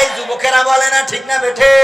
এই যুবকেরা বলে না ঠিক না বেঠে।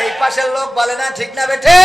এই পাশের লোক বলে না ঠিক না বেঠে।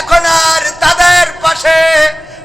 এখন আর তাদের পাশে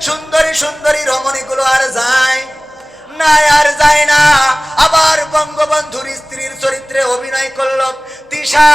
সুন্দরী সুন্দরী রমণীগুলো আর যায় না, আর যায় না। আবার বঙ্গবন্ধুর স্ত্রীর চরিত্রে অভিনয় করল। তিশা,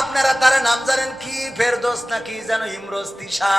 আপনারা তার নাম জানেন কি? ফেরদোস নাকি যেন ইমরোজ তিশা?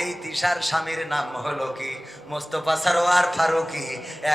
এই তিশার স্বামীর নাম হলো কি? মোস্তফা সারোয়ার ফারুকি।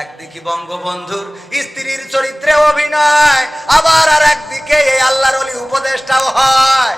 একদিকে বঙ্গবন্ধুর স্ত্রীর চরিত্রে অভিনয়, আবার আর একদিকে এই আল্লাহর অলি উপদেশটাও হয়।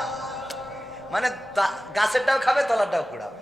মানে গাছেরটাও খাবে তলাটাও কুড়াবে।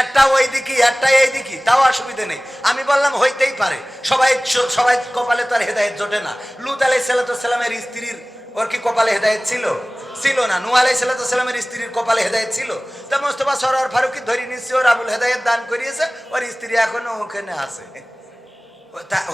একটা ওই দিকে একটা এই দিকে তাও অসুবিধে নেই। আমি বললাম, হইতেই পারে। সবাই সবাই কপালে তো আর হেদায়ত জোটে না। লুত আলাই সালামের স্ত্রীর ওর কি কপালে হেদায়ত ছিল? ছিল না। নু আলাই সালাতামের স্ত্রীর কপালে হেদায়ত ছিল। তা মোস্তফা সরোয়ার ফারুকি ধরে নিচ্ছে ওর আবুল হেদায়ত দান করিয়েছে, ওর স্ত্রী এখনও ওখানে আছে।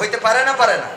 হইতে পারে না পারে না?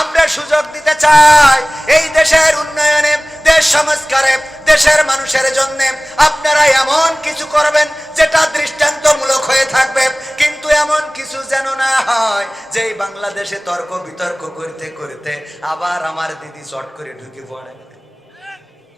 আমরা সুযোগ দিতে চাই, এই দেশের উন্নয়নে, দেশ সংস্কারে দেশের মানুষের জন্য আপনারা এমন কিছু করবেন যেটা দৃষ্টান্তমূলক হয়ে থাকবে। কিন্তু এমন কিছু যেন না হয় যে বাংলাদেশে তর্ক বিতর্ক করতে করতে আবার আমার দিদি চট করে ঢুকে পড়ে।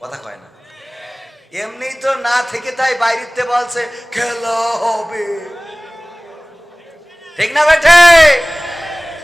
কথা কয় না। এমনি তো না থেকে তাই বাইরেতে বলছে, খেলা হবে। ঠিক না বেঠে?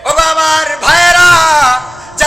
ও আমার ভাইয়েরা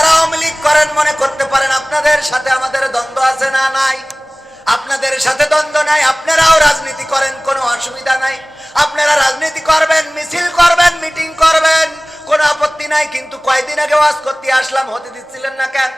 যারা আওয়ামী লীগ করেন মনে করতে পারেন আপনাদের সাথে আমাদের দ্বন্দ্ব আছে না নাই? আপনাদের সাথে দ্বন্দ্ব নাই, আপনারাও রাজনীতি করেন, কোনো অসুবিধা নাই। আপনারা রাজনীতি করবেন, মিছিল করবেন, মিটিং করবেন, কোনো আপত্তি নাই, কিন্তু কয়দিন আগে ওয়াজ করতে আসলাম, হতে দিচ্ছিলেন না কেন?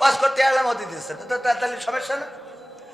ওয়াজ করতে আসলাম, হতে দিচ্ছে তো তো তাহলে সমস্যা না?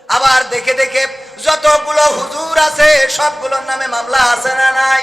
আবার দেখে দেখে যতগুলো হুজুর আছে, সবগুলোর নামে মামলা আছে না নাই?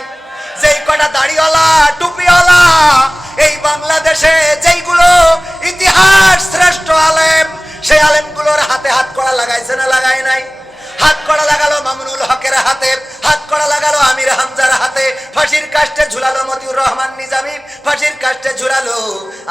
যেই কটা দাড়িওয়ালা, টুপিওয়ালা এই বাংলাদেশে যেইগুলো ইতিহাস শ্রেষ্ঠ আলেম, সেই আলেমগুলোর হাতে হাত করা লাগাইছে না লাগাই নাই? হাত করা লাগালো মামুনুল হকের হাতে। হাত কড়া লাগালো আমির হামজার হাতে। ফাঁসির কাস্টে ঝুলালো মতিউর রহমান নিজামী। ফাঁসির কাস্টে ঝুলালো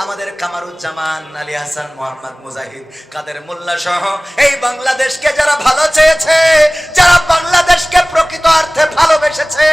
আমাদের কামারুজ্জামান আলী হাসান মোহাম্মদ মুজাহিদ কাদের মোল্লা সহ। এই বাংলাদেশকে যারা ভালো চেয়েছে, যারা বাংলাদেশকে প্রকৃত অর্থে ভালোবেসেছে,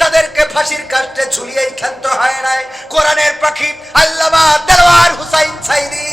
তাদেরকে ফাঁসির কাস্টে ঝুলিয়েই ক্ষান্ত হয় নাই। কোরআনের পাখি আল্লামা দেওয়ার হুসাইন সাইদি,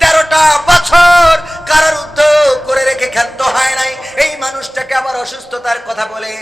তেরোটা বছর কথা বলে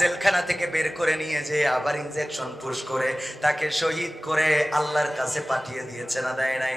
জেলখানা থেকে বের করে নিয়ে যে আবার ইনজেকশন পুশ করে, তাকে শহীদ করে আল্লাহর কাছে পাঠিয়ে দিয়েছে না দেয় নাই?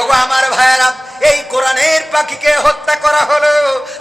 ওগো আমার ভাইয়েরা, এই কোরআনের পাখিকে হত্যা করা হলো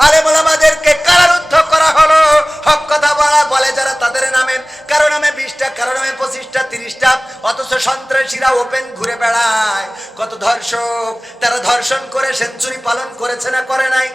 আলেমুল আমাদেরকে কারারুদ্ধ করা হলো। হক কথা বলা, বলে যারা তাদের নামে, কারও নামে বিশটা, কারও নামে পঁচিশটা, তিরিশটা, অথচ সন্ত্রাসীরা ওপেন ঘুরে বেড়ায়। কত ধর্ষক, তারা ধর্ষণ করে সেঞ্চুরি পালন করেছে না করে নাই?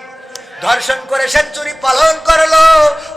ধর্ষণ করে সেঞ্চুরি পালন করল।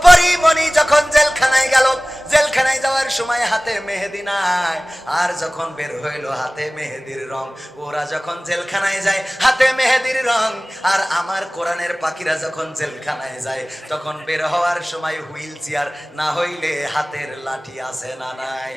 পরিমণি যখন জেলখানায় গেল, জেলখানায় যাওয়ার সময় হাতে মেহেদি নাই। আর যখন বের হইল, হাতে মেহেদির রং। ওরা যখন জেলখানায় যায়, হাতে মেহেদির রং। আর আমার কোরআনের পাখিরা যখন জেলখানায় যায়, তখন বের হওয়ার সময় হুইল চেয়ার না হইলে হাতের লাঠি আছে না নাই।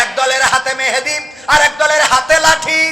এক দলের হাতে মেহেদি আর এক দলের হাতে লাঠি।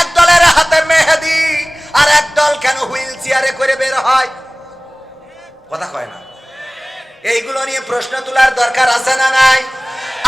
এক দলের হাতে মেহেদি আর এক দল কেন হুইল চেয়ারে করে বের হয়? কথা কয় না। এইগুলো নিয়ে প্রশ্ন তোলার দরকার আছে না নাই?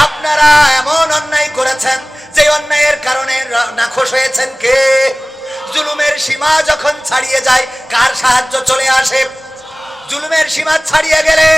আপনারা এমন অন্যায় করেছেন, যে অন্যায়ের কারণে নাখোশ হয়েছেন কে? জুলুমের সীমা যখন ছাড়িয়ে যায়, কার সাহায্য চলে আসে? জুলুমের সীমা ছাড়িয়ে গেলে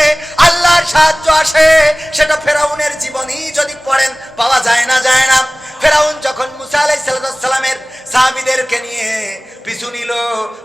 আল্লাহর সাহায্য আসে। সেটা ফেরাউনের জীবনই যদি পড়েন, পাওয়া যায় না যায় না। ফেরাউন যখন মুসা আলাইহিস সালামের সাহাবীদেরকে নিয়ে পিছু নিল।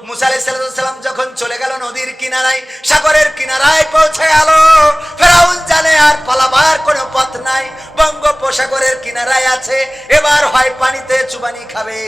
মুসা আলাইহিস সালাম যখন চলে গেল নদীর কিনারায়, সাগরের কিনারায় পৌঁছে গেল। ফেরাউন জানে আর পালাবার কোনো পথ নাই, বঙ্গোপসাগরের কিনারায় আছে। এবার হয় পানিতে চুবানি খাবে,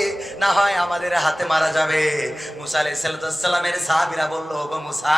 না হয় আমাদের হাতে মারা যাবে। মুসা আলাইহিস সালামের সাহাবীরা বলল গো মুসা,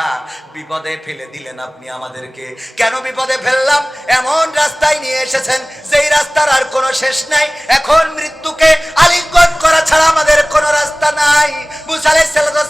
বিপদে ফেলে দিলেন আপনি আমাদেরকে। কেন বিপদে ফেললাম? এমন রাস্তায় নিয়ে এসেছেন, যেই রাস্তার আর কোনো শেষ নাই। এখন মৃত্যুকে আলিঙ্গন ছাড়া আমাদের কোনো রাস্তা নাই। মুসা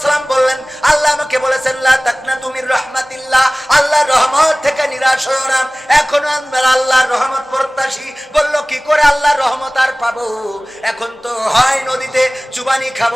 সালাম বললেন, আল্লাহ আমাকে বলেছেন, লা তাকনা তুমির রহমাতিল্লাহ। আল্লাহর রহমত থেকে নিরাশ হও না। এখনও আমরা আল্লাহর রহমত প্রত্যাশী। বলল, কি করে আল্লাহর রহমত আর পাবো? এখন তো হয় নদীতে চুবানি খাব।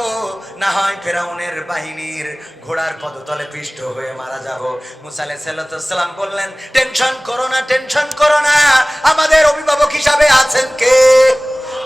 না হয় ফেরাউনের বাহিনীর ঘোড়ার পদতলে পিষ্ট হয়ে মারা যাব। মুসালে সাল্লাম বললেন, টেনশন করো না, টেনশন করো না। আমাদের অভিভাবক হিসাবে আছেন কে?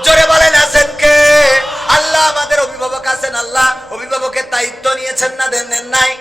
জোরে বলেন, আছেন কে? আল্লাহ আল্লাহ অভিভাবকের দায়িত্ব নিয়েছেন না দেনেন নাই।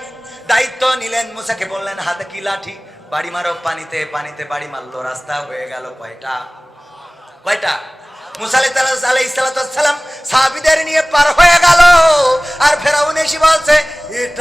দায়িত্ব নিলেন, মুসাকে বললেন, হাতে কি লাঠি? বাড়ি মারো, পানিতে পানিতে বাড়ি মারলো, রাস্তা হয়ে গেল কয়টা? কয়টা?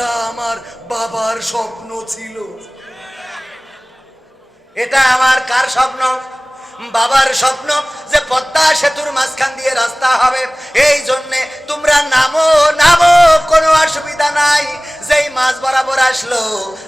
আমার এটা আমার কার স্বপ্ন? বাবার স্বপ্ন যে পদ্মা সেতুর মাঝখান দিয়ে রাস্তা হবে। এই জন্যে তোমরা নামো নামো, কোনো অসুবিধা নাই। যেই মাছ বরাবর আসলো,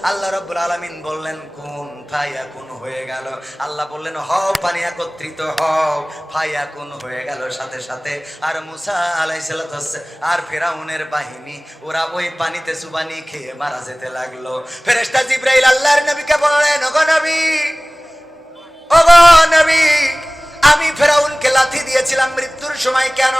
আল্লাহ রব্বুল আলামিন বললেন, কোন ফাইয়া কোন হয়ে গেল? আল্লাহ বললেন, হও পানি একত্রিত হও, ফাইয়া কোন হয়ে গেল? সাথে সাথে আর মুসা আলাইসালাত আর ফেরাউনের বাহিনী, ওরা ওই পানিতে সুবানি খেয়ে মারা যেতে লাগল। ফেরেশতা জিব্রাইল আল্লাহর নবীকে বললেন ওগো নবী ওগো নবী আমি ফেরাউনকে লাথি দিয়েছিলাম মৃত্যুর সময় কেন?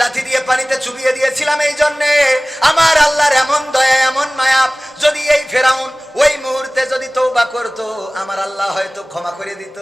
লাথি দিয়ে পানিতে চুবিয়ে দিয়েছিলাম এই জন্যে। আমার আল্লাহর এমন দয়া, এমন মায়া, যদি এই ফেরাউন ওই মুহূর্তে যদি তৌবা করতো, আমার আল্লাহ হয়তো ক্ষমা করে দিত।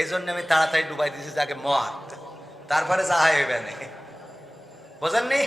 এই জন্য আমি তাড়াতাড়ি ডুবাই দিয়েছি, যাকে মত তারপরে যা হইবে না বোঝেননি?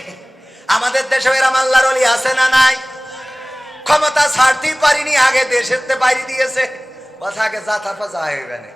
আমাদের দেশে এরম আল্লাহর অলি আছে না নাই? ক্ষমতা ছাড়তেই পারিনি, আগে দেশের বাইরে দিয়েছে। কথা আগে যা তারপর যা হইবে না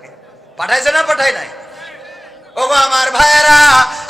পাঠাইছে না পাঠাই নাই? ওগো আমার ভাইয়েরা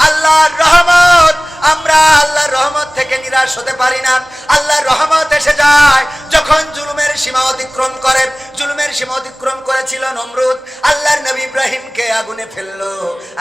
আল্লাহর রহমত। আমরা আল্লাহর রহমত থেকে নিরাশ হতে পারি না। আল্লাহর রহমত এসে যায়, যখন জুলুমের সীমা অতিক্রম করে। জুলুমের সীমা অতিক্রম করেছিল নমরুদ। আল্লাহর নবী ইব্রাহিমকে আগুনে ফেলল।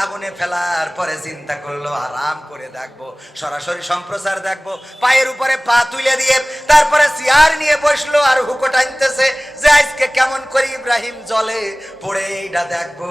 আগুনে ফেলার পরে চিন্তা করল, আরাম করে দেখব, সরাসরি সম্প্রচার দেখব। পায়ের উপরে পা তুলে দিয়ে তারপরে চেয়ার নিয়ে বসল আর হুকো টানতেছে যে, আজকে কেমন করে ইব্রাহিম জলে পড়ে, এইটা দেখব।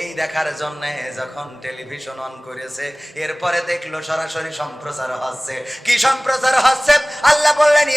এই দেখার জন্য যখন টেলিভিশন অন করেছে, এরপরে দেখল সরাসরি সম্প্রচার হচ্ছে। কি সম্প্রচার হচ্ছে? আল্লাহ বললেন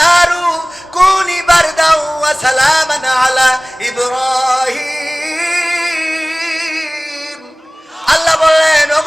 নারু, কুনি বারদাউ ওয়া আলা ইব্রাহিম। আল্লাহ বললেন ও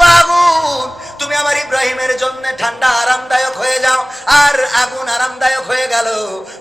তুমি আমার ইব্রাহিমের জন্য ঠান্ডা আরামদায়ক হয়ে যাও। আর আগুন আরামদায়ক হয়ে গেল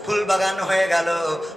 ফুল বাগান হয়ে গেল।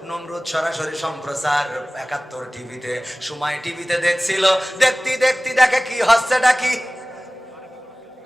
নমরুদ সরাসরি সম্প্রচার একাত্তর টিভিতে সময় টিভিতে দেখছিল। দেখতি দেখতি দেখে কি হচ্ছে ডাকি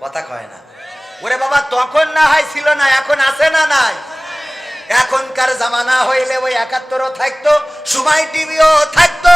কথা কয় না। ওরে বাবা, তখন না হয় ছিল না, এখন আছে না নাই? এখনকার জামানা হইলে ওই একাত্তরও থাকতো সময় টিভিও থাকতো,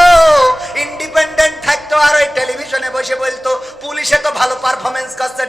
ইন্ডিপেন্ডেন্ট থাকতো, আর ওই টেলিভিশনে বসে বলতো, পুলিশে তো ভালো পারফরমেন্স করছে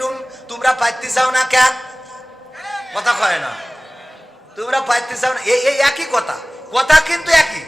ডুম, তোমরা পাইতে চাও না কেন? কথা কয় না। তোমরা পাইতে চাও না। এই একই কথা। কথা কিন্তু একই।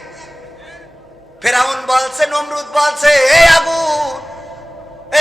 ফেরাউন বলছে, নমরুদ বলছে, এই আগুন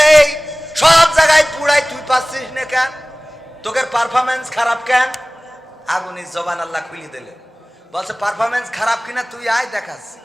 এই সব জায়গায় পুড়াই তুই পাচ্ছিস না কেন? তোকের পারফরমেন্স খারাপ কেন? আগুনের জবান আল্লাহ খুলি দিলেন। বলছে পারফরমেন্স খারাপ কিনা তুই আয় দেখাচ্ছি।